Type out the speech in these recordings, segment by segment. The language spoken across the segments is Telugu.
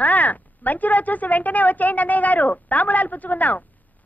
మంచి రోజు చూసి వెంటనే వచ్చేయండి అన్నయ్య గారు. తాములాలు పుచ్చుకుందాం.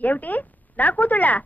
ఏమిటి? నా కూతుళ్ళ?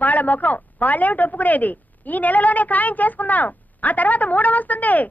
వాళ్ళ ముఖం. వాళ్ళేమిటి ఒప్పుకునేది? ఈ నెలలోనే ఖాయం చేసుకుందాం. ఆ తర్వాత మూడం వస్తుంది.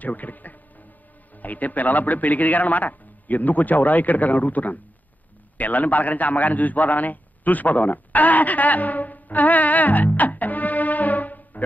వచ్చావు ఇక్కడికి? అయితే పిల్లలప్పుడే పెళ్ళికి దిగారనమాట ఎందుకు వచ్చావురా ఇక్కడికి అని అడుగుతున్నాను. పిల్లల్ని పలకరించి అమ్మగారిని చూసిపోదామని. చూసిపోదామనా?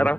ఎరా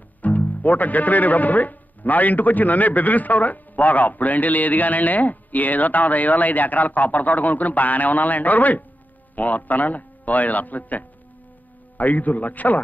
పూట గతిలేని వెంపకమే నా ఇంటికి వచ్చి నన్నే బెదిరిస్తావురా? ఒక అప్పుడేంటి లేదు కానండి. ఏదో తమ దైవాలు ఐదు ఎకరాల కొబ్బరి తోట కొనుక్కుని బాగానే ఉన్నానండి. వస్తానండి ఓ ఐదు లక్షలు ఇచ్చా ఐదు లక్షల?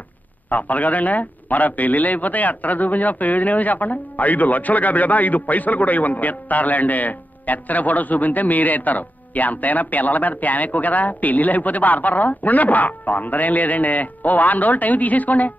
తప్పదు కదండి. మరి పెళ్ళిళ్ళు అయిపోతే ఎక్కడ చూపించిన ప్రయోజనం ఏమో చెప్పండి. ఐదు లక్షలు కాదు కదా ఐదు పైసలు కూడా ఇవ్వను ఇస్తారులేండి. ఎచ్చర ఫోటో చూపిస్తే మీరే ఇస్తారు. ఎంతైనా పిల్లల మీద ప్రేమ ఎక్కువ కదా పెళ్ళిళ్ళు అయిపోతే బాధపడరు. ఉండపా తొందర ఏం లేదండి. ఓ వారం రోజులు టైం తీసేసుకోండి.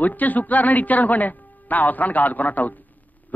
వచ్చే శుక్రవారం నాడు ఇచ్చారనుకోండి నా అవసరానికి ఆదుకున్నట్టు అవుతుంది.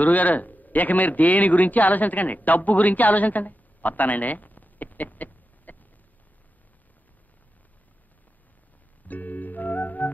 గురుగారు ఇక మీరు దేని గురించి ఆలోచించకండి. డబ్బు గురించి ఆలోచించండి. వస్తానండి.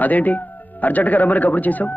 అదేంటి? అర్జెంట్గా రమ్మని కబురు చేసావు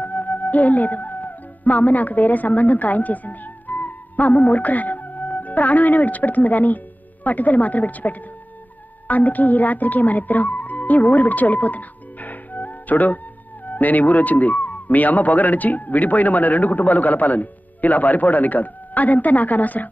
ఏం లేదు. మా అమ్మ నాకు వేరే సంబంధం ఖాయం చేసింది. మా అమ్మ మూర్ఖురాలు. ప్రాణమైనా విడిచిపెడుతుంది గాని పట్టుదల మాత్రం విడిచిపెట్టదు. అందుకే ఈ రాత్రికి మనిద్దరం ఈ ఊరు విడిచి వెళ్ళిపోతున్నాం. చూడు నేను ఈ ఊరు వచ్చింది మీ అమ్మ పొగరనిచి విడిపోయిన మన రెండు కుటుంబాలు కలపాలని. ఇలా పారిపోవడానికి కాదు. అదంతా నాకు అనవసరం.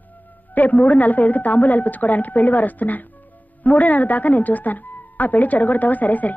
రేపు మూడు నలభై ఐదుకి తాంబూలాలు పుచ్చుకోవడానికి పెళ్ళి వారు వస్తున్నారు. మూడున్నర దాకా నేను చూస్తాను. ఆ పెళ్ళి చెడగొడతావో? సరే సరే.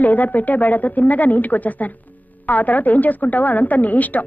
లేదా పెట్టే బేడతో తిన్నగా నీ ఇంటికి వచ్చేస్తాను. ఆ తర్వాత ఏం చేసుకుంటావో అదంతా నీ ఇష్టం.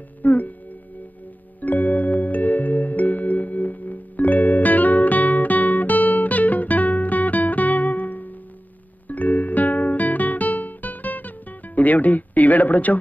ఇదేమిటి? ఈ వేళప్పుడు వచ్చావు?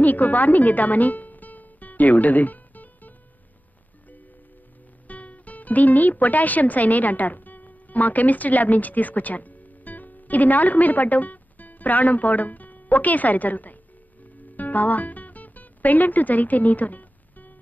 నీకు వార్నింగ్ ఇద్దామని. ఏమిటది? దీన్ని పొటాషియం సైనైడ్ అంటారు. మా కెమిస్ట్రీ ల్యాబ్ నుంచి తీసుకొచ్చాను. ఇది నాలుగు మీద పడ్డం ప్రాణం పోవడం ఒకేసారి జరుగుతాయి. బావా పెళ్ళంటూ జరిగితే నీతోనే.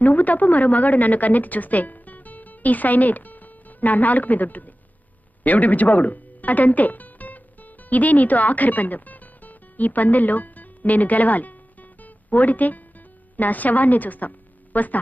నువ్వు తప్ప మరో మగాడు నన్ను కన్నెత్తి చూస్తే ఈ సైనైడ్ నా నాలుగు మీద ఉంటుంది. ఏమిటి పిచ్చిబాగుడు అదంతే. ఇదే నీతో ఆఖరి పందెం. ఈ పందెంలో నేను గెలవాలి. ఓడితే నా శవాన్ని చూస్తాం. వస్తా.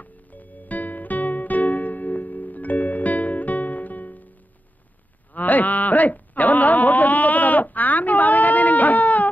ఏయ్,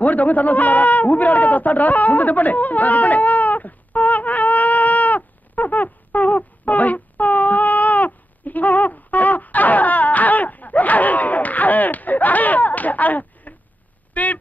ఊరి దొంగ తల్లొస్తున్నారా ఊపిరాడక వస్తాడ్రా? ముందు తిప్పండి. రా, తిప్పండి. బాబాయ్,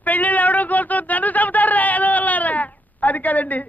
పెళ్ళిళ్ళు అవడం కోసం నన్ను చెబుతారా అది కాదండి.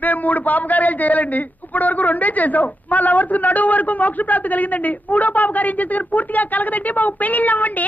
మేము మూడు పాపకార్యాలు చేయాలండి. ఇప్పటి వరకు రెండే చేసాం మా లవర్స్ నడువు వరకు మోక్ష ప్రాప్తి కలిగిందండి. మూడో పాపకార్యం చేస్తే పూర్తిగా కలగదండి మాకు పెళ్ళిళ్ళు అవ్వండి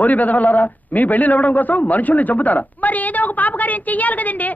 ఓరి బెదవల్లారా మీ పెళ్ళిళ్ళు ఇవ్వడం కోసం మనుషుల్ని చంపుతారా? మరి ఏదో ఒక పాపకార్యం చెయ్యాలి కదండి.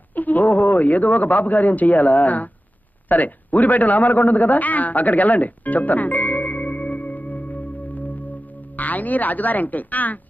ఓహో ఏదో ఒక పాప కార్యం చెయ్యాలా? సరే ఊరి బయట నామాలకొండ ఉంది కదా? అక్కడికి వెళ్ళండి. చెప్తాను. ఆయన రాజుగారంటే.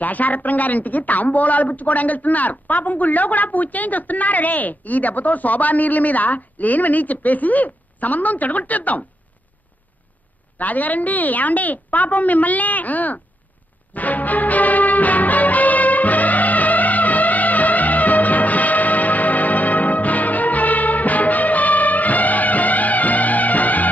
శేషారత్నం గారింటికి తాంబూలాలు పుచ్చుకోవడానికి వెళ్తున్నారు. పాపం గుళ్ళో కూడా పూజ చేయించి వస్తున్నారు. రే ఈ దెబ్బతో శోభా నీర్ల మీద లేనివని చెప్పేసి సంబంధం చెడగొట్టేద్దాం. రాజుగారండి. ఏమండి? పాపం మిమ్మల్ని.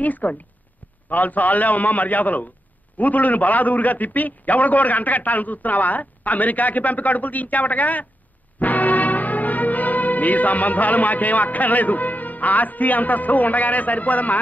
తీసుకోండి. చాలు చాలే అమ్మా మర్యాదలు. కూతుళ్ళని బలాదూరుగా తిప్పి ఎవరికోడికి అంటగట్టాలని చూస్తున్నావా? అమెరికాకి పంపి కడుపులు తీయించావటగా? నీ సంబంధాలు మాకేం అక్కర్లేదు. ఆస్తి అంతస్తు ఉండగానే సరిపోదమ్మా.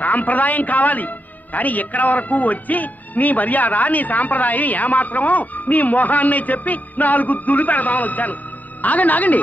సాంప్రదాయం కావాలి. కానీ ఇక్కడ వరకు వచ్చి నీ మర్యాద నీ సాంప్రదాయం ఏమాత్రమో నీ మొహాన్నే చెప్పి నాలుగు తులి పెడదామని వచ్చాను. ఆగండి ఆగండి.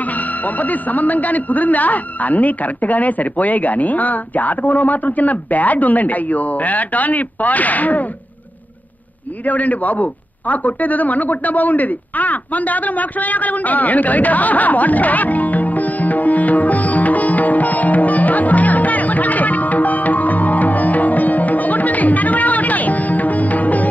పంపతి సంబంధం కానీ కుదిరిందా? అన్ని కరెక్ట్ గానే సరిపోయాయి గాని. జాతకంలో మాత్రం చిన్న బ్యాడ్ ఉందండి. అయ్యో. బేటా నీ పాట ఈడెవడండి బాబు? ఆ కొట్టేదేదో మన్ను కొట్టినా బాగుండేది. ఆ మన దాదాపు మోక్షమైనా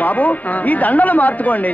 బాబు ఈ దండలు మార్చుకోండి.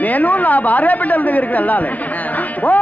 నేను నా భార్య బిడ్డల దగ్గరికి వెళ్ళాలి. ఓ!